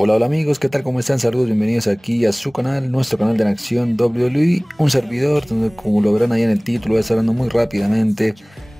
Hola, hola amigos, ¿qué tal? ¿Cómo están? Saludos, bienvenidos aquí a su canal, nuestro canal de en acción WWE, un servidor donde como lo verán ahí en el título voy a estar hablando muy rápidamente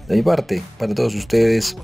de mi parte, para todos ustedes,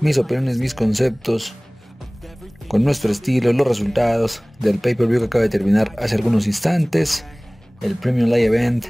mis opiniones, mis conceptos, con nuestro estilo, los resultados del pay-per-view que acaba de terminar hace algunos instantes, el Premium Live Event,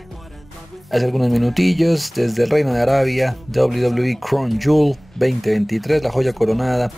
hace algunos minutillos, desde el Reino de Arabia, WWE Crown Jewel 2023, la joya coronada,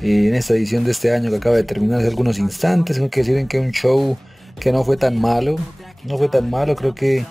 en esta edición de este año que acaba de terminar hace algunos instantes. Tengo que decir que un show que no fue tan malo, no fue tan malo, creo que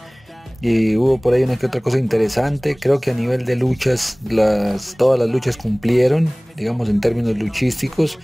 hubo por ahí una que otra cosa interesante. Creo que a nivel de luchas, las, todas las luchas cumplieron, digamos en términos luchísticos,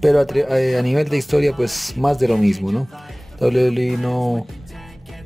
pero a, nivel de historia, pues más de lo mismo, ¿no? WWE no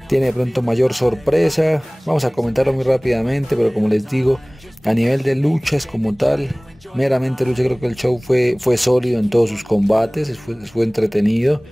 tiene de pronto mayor sorpresa. Vamos a comentarlo muy rápidamente, pero como les digo, a nivel de luchas como tal, meramente lucha, creo que el show fue, fue sólido en todos sus combates, fue, fue entretenido.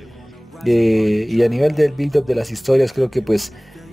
Eh, y a nivel del build-up de las historias, creo que pues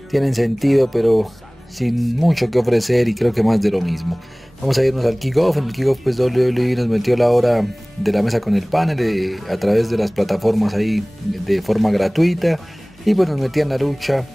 tienen sentido, pero sin mucho que ofrecer y creo que más de lo mismo. Vamos a irnos al kickoff. En el kickoff pues WWE nos metió la hora de la mesa con el panel eh, a través de las plataformas ahí de forma gratuita. Y pues nos metían la lucha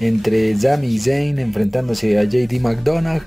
entre Sami Zayn enfrentándose a JD McDonagh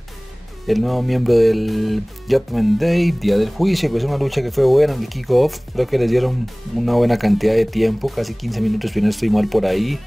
el nuevo miembro del Judgment Day, Día del Juicio, pues una lucha que fue buena en el kickoff, creo que les dieron una buena cantidad de tiempo, casi 15 minutos, si no estoy mal por ahí,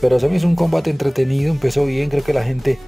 pero se me hizo un combate entretenido, empezó bien, creo que la gente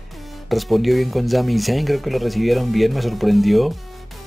respondió bien con Sami Zayn, creo que lo recibieron bien, me sorprendió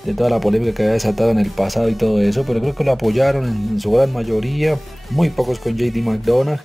de toda la polémica que había desatado en el pasado y todo eso, pero creo que lo apoyaron en, su gran mayoría, muy pocos con JD McDonagh,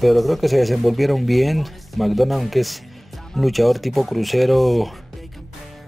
pero creo que se desenvolvieron bien, McDonagh aunque es un luchador tipo crucero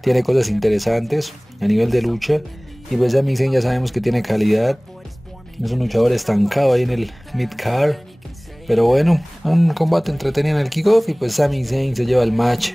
tiene cosas interesantes a nivel de lucha. Y pues Zayn ya sabemos que tiene calidad. Es un luchador estancado ahí en el mid-car. Pero bueno, un combate entretenido en el kickoff y pues Sami Zayn se lleva el match.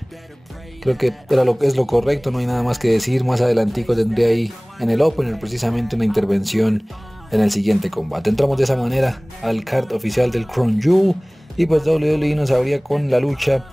Creo que era lo que es lo correcto, no hay nada más que decir. Más adelantico tendría ahí en el opener precisamente una intervención en el siguiente combate. Entramos de esa manera al card oficial del Crown Jewel y pues WWE nos abría con la lucha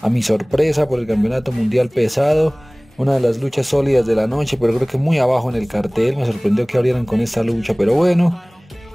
a mi sorpresa por el campeonato mundial pesado una de las luchas sólidas de la noche, pero creo que muy abajo en el cartel. Me sorprendió que abrieran con esta lucha, pero bueno.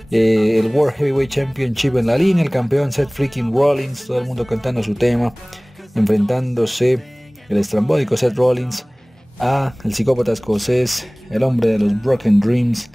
Eh, el World Heavyweight Championship en la línea, el campeón Seth Freaking Rollins, todo el mundo cantando su tema, enfrentándose el estrambódico Seth Rollins a el psicópata escocés, el hombre de los Broken Dreams,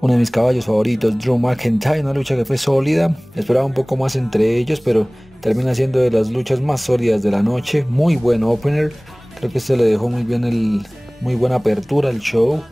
uno de mis caballos favoritos, Drew McIntyre, una lucha que fue sólida, esperaba un poco más entre ellos, pero termina siendo de las luchas más sólidas de la noche, muy buen opener, Creo que se le dejó muy bien el muy buena apertura al show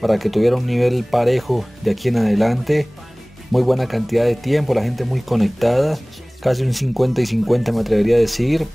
para que tuviera un nivel parejo de aquí en adelante. Muy buena cantidad de tiempo, la gente muy conectada, casi un 50 y 50 me atrevería a decir.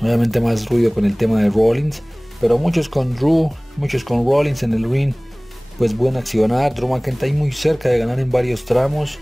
Obviamente más ruido con el tema de Rollins, pero muchos con Drew, muchos con Rollins en el ring. Pues buen accionar, Drew McIntyre muy cerca de ganar en varios tramos.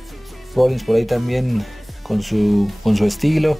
Rollins por ahí también con su, con su estilo.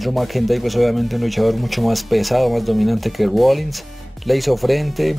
Drew McIntyre pues obviamente un luchador mucho más pesado, más dominante que Rollins. Le hizo frente.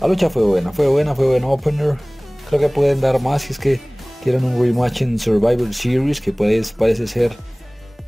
La lucha fue buena, fue buena, fue buen opener. Creo que pueden dar más si es que quieren un rematch en Survivor Series, que puede, parece ser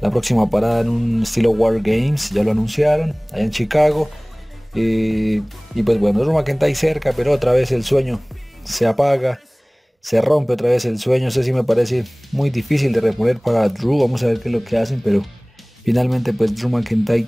la próxima parada en un estilo War Games, ya lo anunciaron, allá en Chicago. y pues bueno, Drew McIntyre cerca, pero otra vez el sueño se apaga, se rompe otra vez el sueño. Eso sí me parece muy difícil de reponer para Drew. Vamos a ver qué es lo que hacen, pero Finalmente pues Drew McIntyre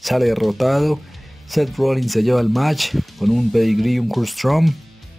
sale derrotado. Seth Rollins se lleva el match con un pedigree un Strom.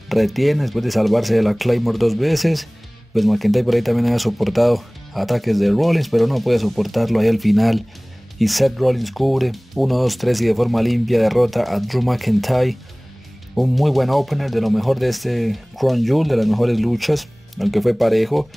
Retiene después de salvarse de la Claymore dos veces. Pues McIntyre por ahí también había soportado ataques de Rollins, pero no puede soportarlo ahí al final. Y Seth Rollins cubre 1, 2, 3 y de forma limpia derrota a Drew McIntyre. Un muy buen opener, de lo mejor de este Crown Jewel, de las mejores luchas, aunque fue parejo.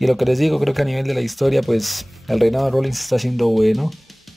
Y lo que les digo, creo que a nivel de la historia, pues el reinado de Rollins está siendo bueno.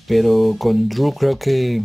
Pero con Drew creo que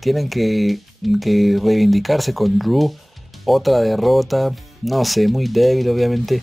tienen que, reivindicarse con Drew. Otra derrota, no sé, muy débil obviamente.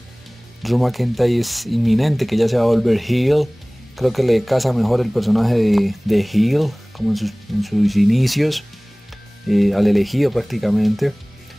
Drew McIntyre es inminente que ya se va a volver heel. Creo que le casa mejor el personaje de, de heel, como en sus, inicios. Eh, al elegido prácticamente.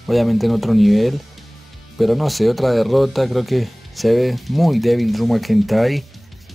Obviamente en otro nivel. Pero no sé, otra derrota. Creo que se ve muy débil Drew McIntyre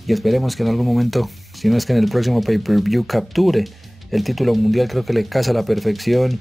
y esperemos que en algún momento, si no es que en el próximo pay-per-view capture el título mundial, creo que le casa a la perfección,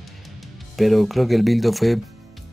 pero creo que el build fue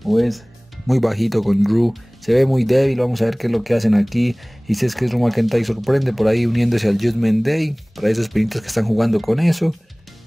o es muy bajito con Drew. se ve muy débil, vamos a ver qué es lo que hacen aquí. Y si es que Drew McIntyre sorprende por ahí uniéndose al Judgment Day, para esos pinitos que están jugando con eso.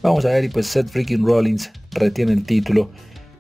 Vamos a ver y pues Seth freaking Rollins retiene el título.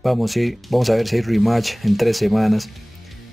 Vamos a, vamos a ver si hay rematch en tres semanas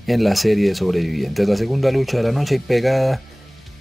en la serie de sobrevivientes. La segunda lucha de la noche y pegada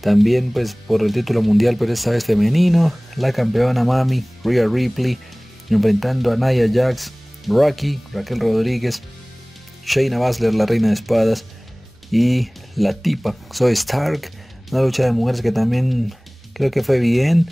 también pues por el título mundial, pero esta vez femenino. La campeona Mami, Rhea Ripley, enfrentando a Nia Jax, Rocky, Raquel Rodríguez, Shayna Baszler, la reina de espadas, y la tipa, Zoe Stark. Una lucha de mujeres que también creo que fue bien.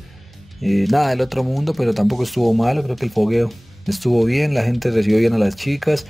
Eh, nada del otro mundo, pero tampoco estuvo malo. Creo que el fogueo estuvo bien. La gente recibió bien a las chicas.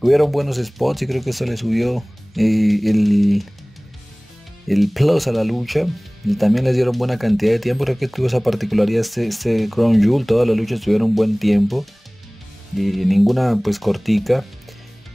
Hubieron buenos spots y creo que eso le subió eh, el, el plus a la lucha. Y también les dieron buena cantidad de tiempo. Creo que tuvo esa particularidad este, este Crown Jewel. Todas las luchas tuvieron buen tiempo. Y ninguna pues cortica.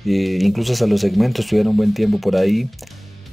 incluso hasta los segmentos tuvieron buen tiempo por ahí.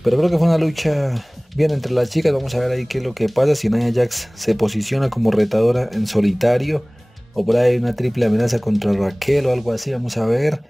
Pero creo que fue una lucha bien entre las chicas. Vamos a ver ahí qué es lo que pasa. Si Nia Jax se posiciona como retadora en solitario. O por ahí una triple amenaza contra Raquel o algo así. Vamos a ver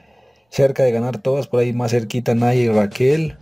cerca de ganar todas, por ahí más cerquita Naya y Raquel,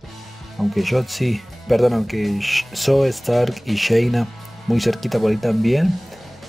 aunque Shotzi, perdón, aunque Zoe Stark y Shayna muy cerquita por ahí también,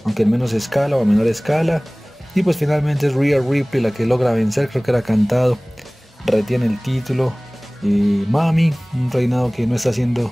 aunque en menos escala o menor escala. Y pues finalmente es Rhea Ripley la que logra vencer, creo que era cantado, retiene el título. Y Mami, un reinado que no está haciendo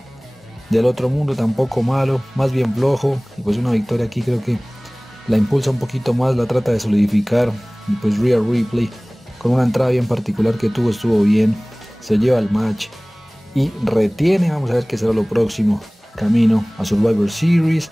del otro mundo tampoco malo, más bien flojo. Y pues una victoria aquí creo que la impulsa un poquito más, la trata de solidificar. Y pues Rhea Ripley con una entrada bien particular que tuvo, estuvo bien, se lleva el match y retiene, vamos a ver qué será lo próximo, camino a Survivor Series.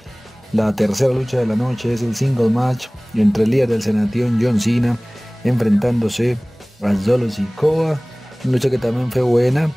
La tercera lucha de la noche es el single match entre el líder del Senation John Cena enfrentándose a Zolo Sikoa, una lucha que también fue buena,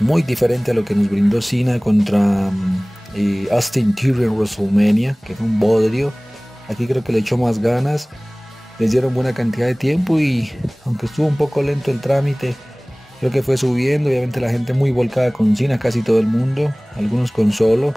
muy diferente a lo que nos brindó Cena contra mm, eh, Austin Theory en WrestleMania, que fue un bodrio. Aquí creo que le echó más ganas les dieron buena cantidad de tiempo y aunque estuvo un poco lento el trámite, creo que fue subiendo, obviamente la gente muy volcada con Cina, casi todo el mundo, algunos con solo,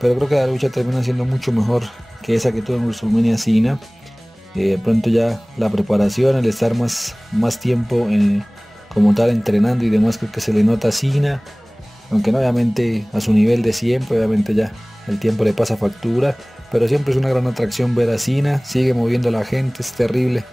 pero creo que la lucha termina siendo mucho mejor que esa que tuvo en WrestleMania Cina. Eh, pronto ya la preparación, el estar más, más tiempo como tal entrenando y demás, creo que se le nota a aunque no obviamente a su nivel de siempre, obviamente ya el tiempo le pasa factura pero siempre es una gran atracción ver a Sina, sigue moviendo a la gente, es terrible,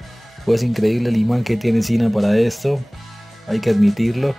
pues increíble el imán que tiene Sina para esto, hay que admitirlo.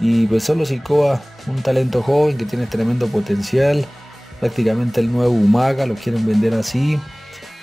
Y pues solo Sikoa, un talento joven que tiene tremendo potencial, prácticamente el nuevo Umaga, lo quieren vender así.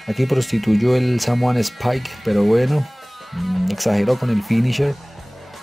Aquí prostituyó el Samoan Spike, pero bueno, mm, exageró con el finisher.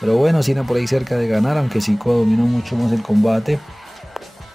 Pero bueno, Sina por ahí cerca de ganar, aunque Sikoa dominó mucho más el combate.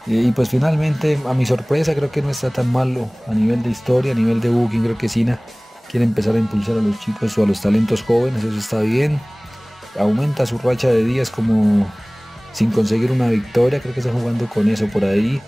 Y pues finalmente, a mi sorpresa, creo que no está tan malo a nivel de historia, a nivel de booking. Creo que Sina quiere empezar a impulsar a los chicos o a los talentos jóvenes, eso está bien. Aumenta su racha de días como sin conseguir una victoria, creo que está jugando con eso por ahí.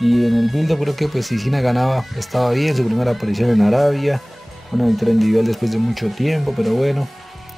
Y en el build creo que pues si Sina ganaba estaba bien, su primera aparición en Arabia, una victoria individual después de mucho tiempo, pero bueno,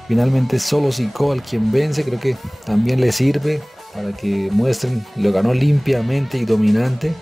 finalmente solo Siko al quien vence, creo que también le sirve para que muestren, lo ganó limpiamente y dominante,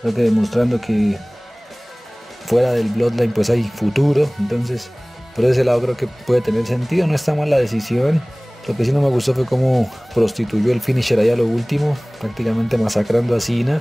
creo que demostrando que fuera del Bloodline pues hay futuro, entonces por ese lado creo que puede tener sentido, no está mal la decisión, lo que sí no me gustó fue cómo prostituyó el finisher ahí a lo último, prácticamente masacrando a Cena,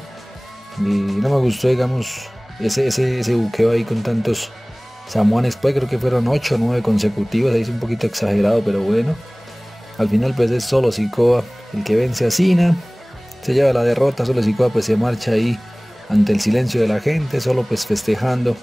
y no me gustó digamos ese, ese, ese buqueo ahí con tantos Samoanes, pues creo que fueron 8 o 9 consecutivos, ahí es un poquito exagerado, pero bueno. Al final pues es solo Sikoa el que vence a Cena. Se lleva la derrota, solo Sikoa pues se marcha ahí ante el silencio de la gente, solo pues festejando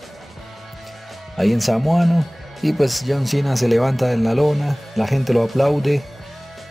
ahí en Samoano. Y pues John Cena se levanta en la lona, la gente lo aplaude,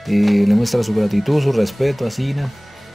y le muestra su gratitud, su respeto a Cena.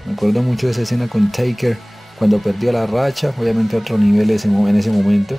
Me acuerdo mucho de esa escena con Taker cuando perdió la racha, obviamente otro nivel en ese momento.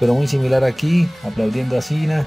Pero muy similar aquí, aplaudiendo a Cena.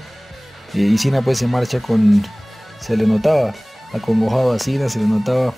Y Cena pues se marcha con se le notaba acongojado a Cena, se le notaba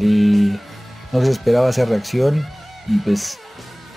y no se esperaba esa reacción y pues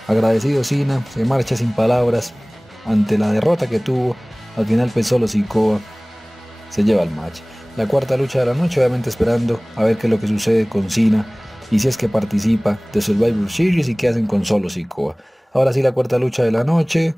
agradecido Cena, se marcha sin palabras ante la derrota que tuvo, al final pues solo Sikoa se lleva el match. La cuarta lucha de la noche, obviamente esperando a ver qué es lo que sucede con Cena y si es que participa de Survivor Series y qué hacen con solo Sikoa. Ahora sí la cuarta lucha de la noche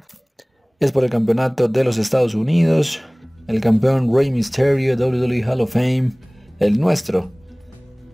es por el campeonato de los Estados Unidos el campeón Rey Mysterio, WWE Hall of Fame, el nuestro,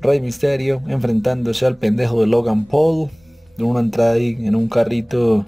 Rey Misterio enfrentándose al pendejo de Logan Paul. En una entrada ahí en un carrito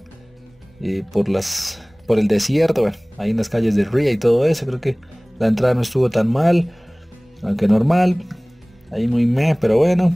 eh, por las por el desierto, bueno, ahí en las calles de Ria y todo eso. Creo que la entrada no estuvo tan mal, aunque normal. Ahí muy meh, pero bueno.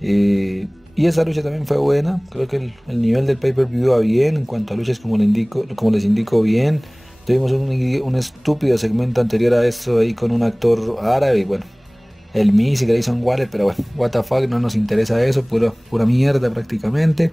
Eh, y esa lucha también fue buena. Creo que el, nivel del pay-per-view va bien. En cuanto a luchas, como, le indico, como les indico, bien. Tuvimos un, estúpido segmento anterior a esto ahí con un actor árabe. Bueno, el Miss y Grayson Waller, pero bueno, what the fuck, no nos interesa eso. Pura, pura mierda prácticamente.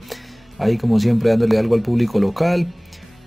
Ahí como siempre dándole algo al público local.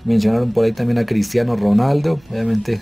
Mencionaron por ahí también a Cristiano Ronaldo. Obviamente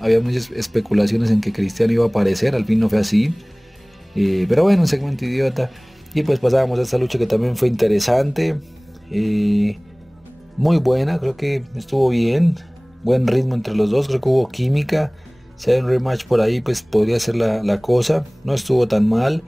había muchas especulaciones en que Cristiano iba a aparecer. Al fin no fue así. Eh, pero bueno, un segmento idiota. Y pues pasábamos a esta lucha que también fue interesante. Eh, muy buena, creo que estuvo bien. Buen ritmo entre los dos, creo que hubo química. Si hay un rematch por ahí, pues podría ser la, cosa. No estuvo tan mal.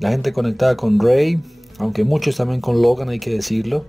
La gente conectada con Rey, aunque muchos también con Logan, hay que decirlo.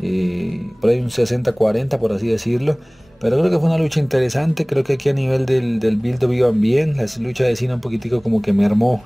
Eh, por ahí un 60-40, por así decirlo. Pero creo que fue una lucha interesante. Creo que aquí a nivel del, del build iban bien. La lucha de Cena un poquitico como que me armó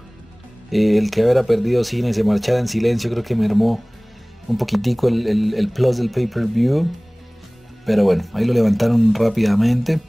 eh, el que hubiera perdido cine se marchara en silencio creo que me armó un poquitico el, plus del pay-per-view. Pero bueno, ahí lo levantaron rápidamente.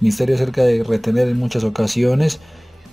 Misterio cerca de retener en muchas ocasiones.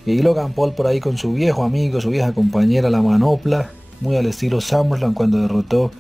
Y Logan Paul por ahí con su viejo amigo, su vieja compañera, la manopla. Muy al estilo SummerSlam cuando derrotó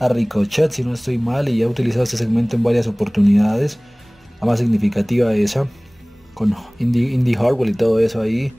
a Ricochet, si no estoy mal. Y ha utilizado este segmento en varias oportunidades. La más significativa esa. Con Indy, Indy Harwell y todo eso ahí.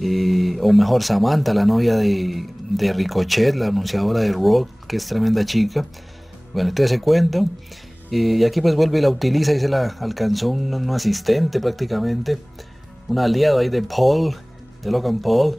Eh, o mejor Samantha, la novia de, Ricochet, la anunciadora de Rock, que es tremenda chica. Bueno, este ese cuento. y aquí pues vuelve y la utiliza y se la alcanzó un, asistente prácticamente. Un aliado ahí de Paul, de Logan Paul.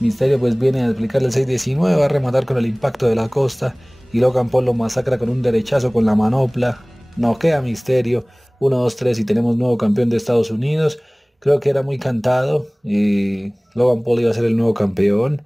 Misterio pues viene a explicarle el 619, va a rematar con el impacto de la costa. Y Logan Paul lo masacra con un derechazo con la manopla. No queda Misterio. 1, 2, 3 y tenemos nuevo campeón de Estados Unidos. Creo que era muy cantado. y Logan Paul iba a ser el nuevo campeón.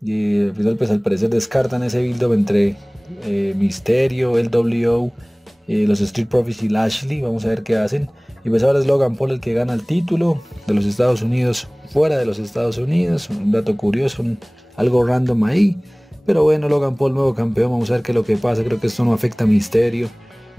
Y al final pues al parecer descartan ese build entre eh, Misterio, el WO, eh, los Street Profits y Lashley. Vamos a ver qué hacen. Y pues ahora es Logan Paul el que gana el título de los Estados Unidos fuera de los Estados Unidos. Un dato curioso, algo random ahí. Pero bueno, Logan Paul nuevo campeón. Vamos a ver qué es lo que pasa. Creo que esto no afecta a Misterio.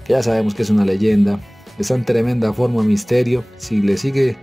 Que ya sabemos que es una leyenda. Está en tremenda forma Misterio. Si le sigue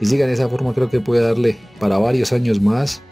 si sigan esa forma creo que puede darle para varios años más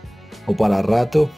o para rato.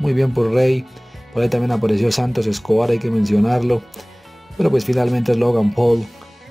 Muy bien por Rey. Por ahí también apareció Santos Escobar, hay que mencionarlo. Pero pues finalmente es Logan Paul,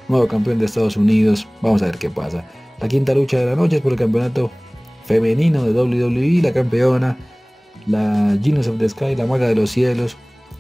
nuevo campeón de Estados Unidos. Vamos a ver qué pasa. La quinta lucha de la noche es por el campeonato femenino de WWE, la campeona, la Genius of the Sky, la maga de los cielos,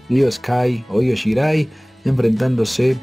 Io Sky o Io Shirai, enfrentándose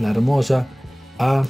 la hermosa a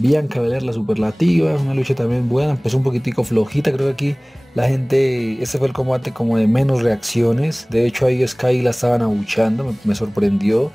Bianca Belair la superlativa, una lucha también buena, empezó un poquitico flojita, creo que aquí la gente, este fue el combate como de menos reacciones, de hecho ahí Sky la estaban abuchando, me, sorprendió,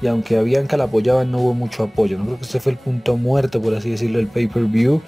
y aunque a Bianca la apoyaban no hubo mucho apoyo, no creo que este fue el punto muerto por así decirlo el pay-per-view,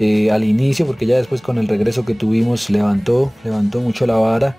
eh, al inicio, porque ya después con el regreso que tuvimos levantó, levantó mucho la vara,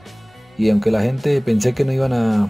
y aunque la gente pensé que no iban a,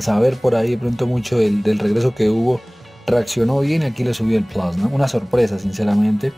saber por ahí de pronto mucho del regreso que hubo, reaccionó bien y aquí le subió el plus, ¿no? Una sorpresa, sinceramente.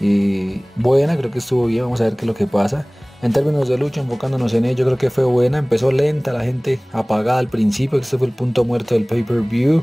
Y buena, creo que estuvo bien, vamos a ver qué es lo que pasa. En términos de lucha, enfocándonos en ello, creo que fue buena. Empezó lenta, la gente apagada al principio, este fue el punto muerto del pay-per-view.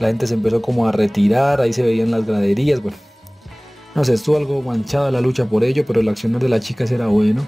La gente se empezó como a retirar, ahí se veían las graderías, bueno. No sé, estuvo algo manchada la lucha por ello, pero el accionar de las chicas era bueno.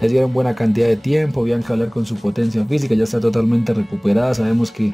Les dieron buena cantidad de tiempo, habían que hablar con su potencia física, ya está totalmente recuperada. Sabemos que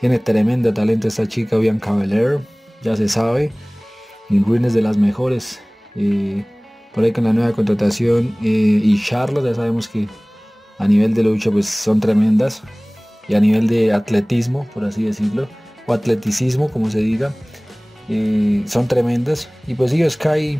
tiene tremendo talento esta chica Bianca Belair, ya se sabe. En Ruines de las mejores. Eh, por ahí con la nueva contratación eh, y Charlotte ya sabemos que a nivel de lucha pues son tremendas. Y a nivel de atletismo, por así decirlo. O atleticismo, como se diga. Eh, son tremendas. Y pues Io Sky,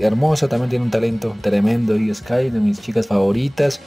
hermosa, también tiene un talento tremendo. Io Sky, de mis chicas favoritas.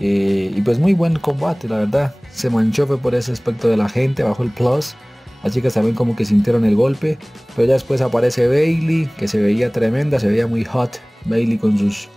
Eh, y pues muy buen combate, la verdad. Se manchó fue por ese aspecto de la gente, bajo el plus. Las chicas también como que sintieron el golpe. Pero ya después aparece Bailey, que se veía tremenda, se veía muy hot. Bailey con sus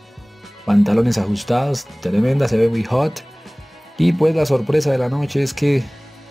pantalones ajustados, tremenda, se ve muy hot. Y pues la sorpresa de la noche es que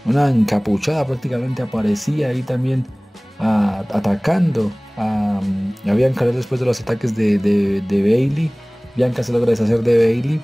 una encapuchada prácticamente aparecía ahí también atacando a, a Bianca después de los ataques de, de, de Bailey Bianca se logra deshacer de Bailey.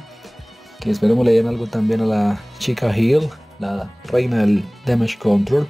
Que esperemos le den algo también a la chica Hill, la reina del Damage Control.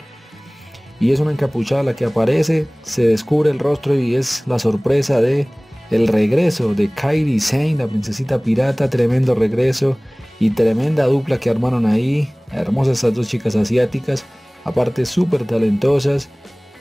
Y es una encapuchada la que aparece, se descubre el rostro y es la sorpresa de el regreso de Kairi Sane, la princesita pirata, tremendo regreso y tremenda dupla que armaron ahí. Hermosas estas dos chicas asiáticas, aparte súper talentosas.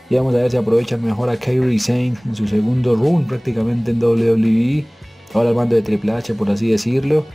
Y vamos a ver si aprovechan mejor a Kairi Sane en su segundo run prácticamente en WWE. Ahora al mando de Triple H por así decirlo.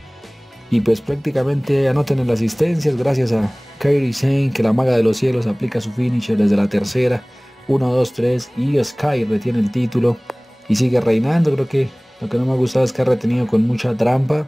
Y pues prácticamente anoten en las asistencias gracias a Kairi Sane que la maga de los cielos aplica su finisher desde la tercera. 1, 2, 3 y Sky retiene el título y sigue reinando. Creo que lo que no me ha gustado es que ha retenido con mucha trampa.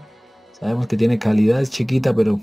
Sabemos que tiene calidad, es chiquita pero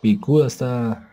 picuda está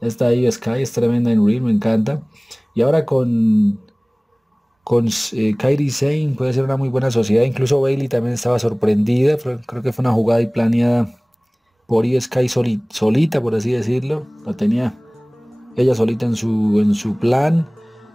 esta Sky es tremenda en Real, me encanta. Y ahora con, con eh, Kairi puede ser una muy buena sociedad. Incluso Bailey también estaba sorprendida. creo que fue una jugada y planeada por Io Sky solita, por así decirlo. La tenía ella solita en su, en su plan.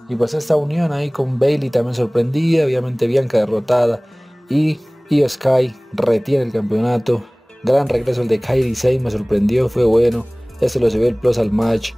Y pues esta unión ahí con Bailey también sorprendida. Obviamente Bianca derrotada. Y Io Sky retiene el campeonato. Gran regreso el de Kairi Sane, me sorprendió, fue bueno. Este lo se ve el plus al match,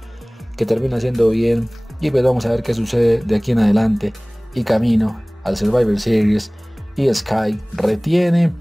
que termina siendo bien. Y pues vamos a ver qué sucede de aquí en adelante. Y camino al Survivor Series. Y Sky retiene.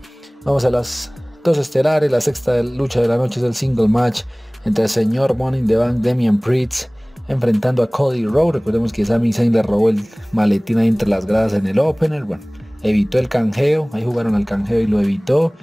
Vamos a las dos estelares. La sexta lucha de la noche es el single match entre el señor Money the Bank, Damian Priest, enfrentando a Cody Rowe. Recordemos que Sami Zayn le robó el maletín ahí entre las gradas en el opener. Bueno, evitó el canjeo. Ahí jugaron al canjeo y lo evitó.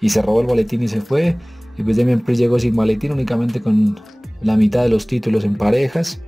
Y se robó el maletín y se fue. Y pues Damian Priest llegó sin maletín, únicamente con la mitad de los títulos en parejas.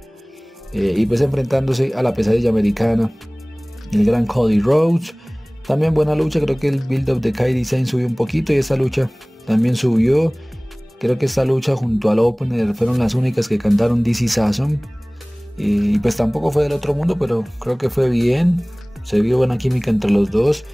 Eh, y pues enfrentándose a la pesadilla americana, el gran Cody Rhodes. También buena lucha, creo que el build-up de Kai Design subió un poquito y esa lucha también subió. Creo que esta lucha junto al Opener fueron las únicas que cantaron DC Sasson. Y pues tampoco fue del otro mundo, pero creo que fue bien. Se vio buena química entre los dos.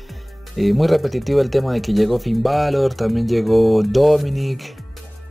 Eh, muy repetitivo el tema de que llegó Finn Balor, también llegó Dominic,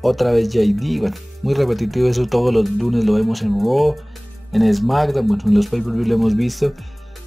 otra vez JD, bueno, muy repetitivo eso todos los lunes lo vemos en Raw, en SmackDown, bueno, en los pay-per-view lo hemos visto.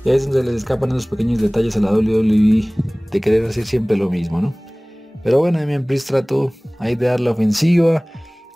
Y ahí es donde les escapan esos pequeños detalles a la WWE de querer hacer siempre lo mismo, ¿no? Pero bueno, Damian Priest trató ahí de dar la ofensiva.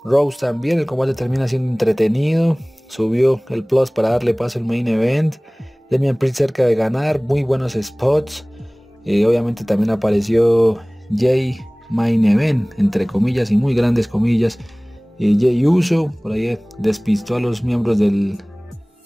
Rose también, el combate termina siendo entretenido. Subió el plus para darle paso al main event. Damian Priest cerca de ganar, muy buenos spots. Eh, obviamente también apareció Jay Main Event, entre comillas y muy grandes comillas. Eh, Jay Uso, por ahí despistó a los miembros del,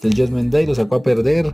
del Judgment Day, lo sacó a perder.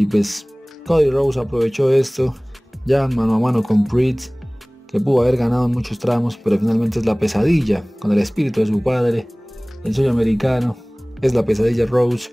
Y pues Cody Rose aprovechó esto, ya mano a mano con Priest, que pudo haber ganado en muchos tramos, pero finalmente es la pesadilla, con el espíritu de su padre, el sueño americano, es la pesadilla Rose.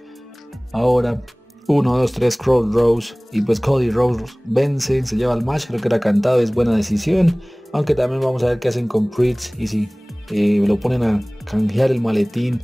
Ahora 1, 2, 3 Crow Rose y pues Cody Rose vence, se lleva el match, creo que era cantado, es buena decisión, aunque también vamos a ver qué hacen con Priest y si eh, lo ponen a canjear el maletín,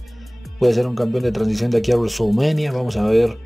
puede ser un campeón de transición de aquí a WrestleMania, vamos a ver,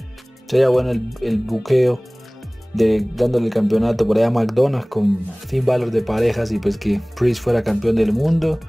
sería bueno el, buqueo de dándole el campeonato por ahí a McDonald's con Finn Balor de parejas y pues que Priest fuera campeón del mundo.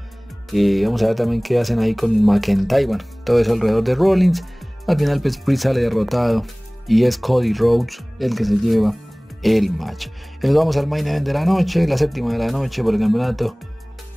Y vamos a ver también qué hacen ahí con McIntyre, bueno, todo eso alrededor de Rollins. Al final pues Priest sale derrotado y es Cody Rhodes el que se lleva el match. Nos vamos al main event de la noche, la séptima de la noche por el campeonato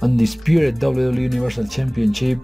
Undisputed WWE Universal Championship.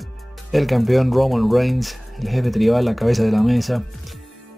El campeón Roman Reigns, el jefe tribal, la cabeza de la mesa,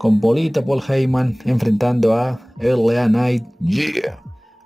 con Polita Paul Heyman enfrentando a LA Knight, yeah,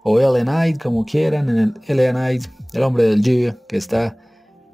o LA Knight como quieran, en el LA Knight, el hombre del yeah, que está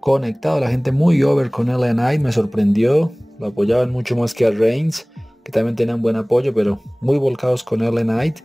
conectado, la gente muy over con LA Knight, me sorprendió, lo apoyaban mucho más que a Reigns que también tenían buen apoyo, pero muy volcados con LA Knight.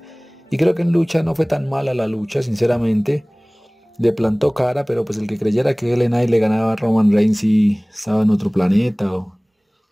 Y creo que en lucha no fue tan mala la lucha, sinceramente. Le plantó cara, pero pues el que creyera que LA Knight le ganaba a Roman Reigns y estaba en otro planeta o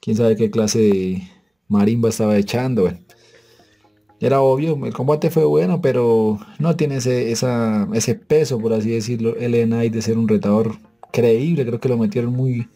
quién sabe qué clase de marimba estaba echando. Era obvio, el combate fue bueno, pero no tiene ese, ese peso, por así decirlo, Knight de ser un retador creíble. Creo que lo metieron muy,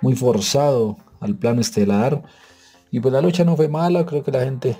muy forzado al plano estelar. Y pues la lucha no fue mala, creo que la gente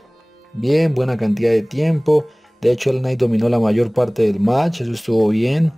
bien, buena cantidad de tiempo. De hecho el Knight dominó la mayor parte del match, eso estuvo bien.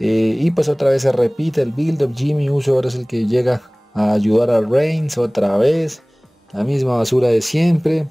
Eh, y pues otra vez se repite el build up. Jimmy Uso ahora es el que llega a ayudar a Reigns otra vez. La misma basura de siempre.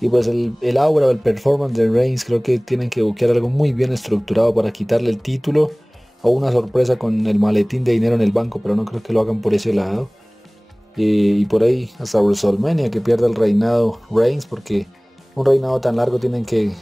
Y pues el, el aura o el performance de Reigns creo que tienen que buscar algo muy bien estructurado para quitarle el título. O una sorpresa con el maletín de dinero en el banco, pero no creo que lo hagan por ese lado. y por ahí hasta WrestleMania que pierda el reinado Reigns porque un reinado tan largo tienen que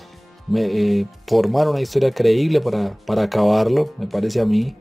eh, formar una historia creíble para, para, acabarlo, me parece a mí.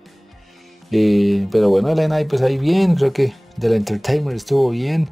Eh, pero bueno, el NI pues ahí bien, creo que del Entertainment estuvo bien,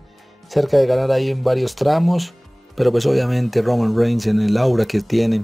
cerca de ganar ahí en varios tramos. Pero pues obviamente Roman Reigns en el aura que tiene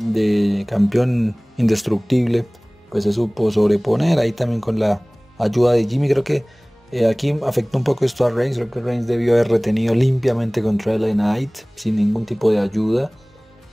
de campeón indestructible, pues se supo sobreponer ahí también con la ayuda de Jimmy. Creo que eh, aquí afectó un poco esto a Reigns. Creo que Reigns debió haber retenido limpiamente contra LA Knight sin ningún tipo de ayuda.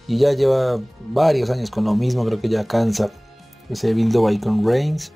Y ya lleva varios años con lo mismo. Creo que ya cansa ese build ahí con Reigns.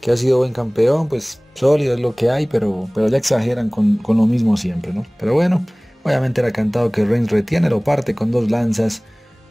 Que ha sido buen campeón, pues sólido es lo que hay, pero, pero ya exageran con, con lo mismo siempre, ¿no? Pero bueno, Obviamente era cantado que Reigns retiene, lo parte con dos lanzas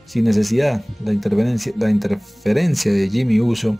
sin necesidad. La interferencia, la interferencia de Jimmy Uso.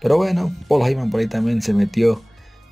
Pero bueno, Paul Heyman por ahí también se metió.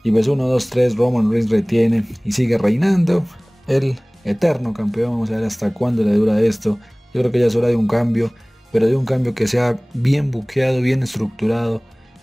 Y pues 1, 2, 3, Roman Reigns retiene y sigue reinando. El eterno campeón. Vamos a ver hasta cuándo le dura esto. Yo creo que ya es hora de un cambio. Pero de un cambio que sea bien buqueado, bien estructurado.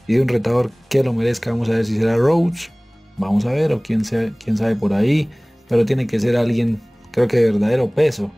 Y de un retador que lo merezca. Vamos a ver si será Rhodes. Vamos a ver. O quién, sea, quién sabe por ahí. Pero tiene que ser alguien creo que de verdadero peso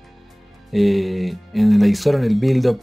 eh, en la historia, en el build-up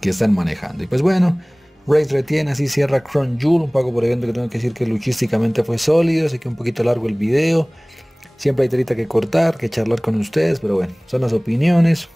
que están manejando. Y pues bueno, Race retiene, así cierra Crown Jewel, un poco por evento que tengo que decir que luchísticamente fue sólido, así que un poquito largo el video. Siempre hay telita que cortar, que charlar con ustedes, pero bueno, son las opiniones.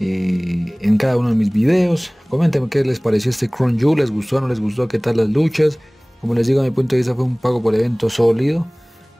Y en cada uno de mis videos. Comenten qué les pareció este Crown Jewel, les gustó no les gustó, qué tal las luchas. Como les digo, a mi punto de vista fue un pago por evento sólido.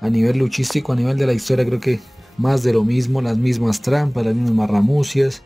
A nivel luchístico, a nivel de la historia, creo que más de lo mismo, las mismas trampas, las mismas marramucias.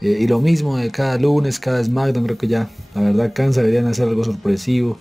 Eh, y lo mismo de cada lunes, cada SmackDown, creo que ya, la verdad, cansa, deberían hacer algo sorpresivo.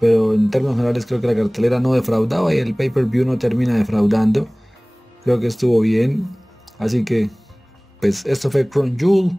Pero en términos generales creo que la cartelera no defraudaba y el pay-per-view no termina defraudando. Creo que estuvo bien. Así que, pues esto fue Crown Jewel.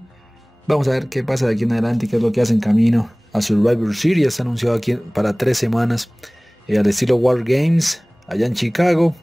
Vamos a ver qué pasa de aquí en adelante y qué es lo que hacen camino a Survivor Series. Está anunciado aquí para tres semanas eh, al estilo War Games allá en Chicago.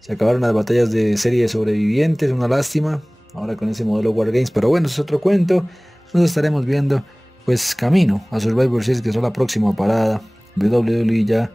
Se acabaron las batallas de serie de sobrevivientes, una lástima. Ahora con ese modelo Wargames. Pero bueno, es otro cuento. Nos estaremos viendo pues camino a Survivor Series que es la próxima parada de WWE ya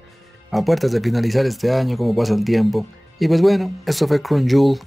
a puertas de finalizar este año, como pasa el tiempo. Y pues bueno, esto fue Crown Jewel.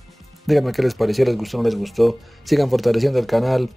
Díganme qué les pareció, les gustó no les gustó. Sigan fortaleciendo el canal.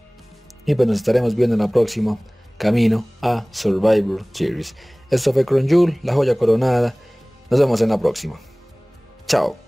Y pues nos estaremos viendo en la próxima camino a Survivor Series. Esto fue Crown Jewel, la joya coronada. Nos vemos en la próxima. Chao.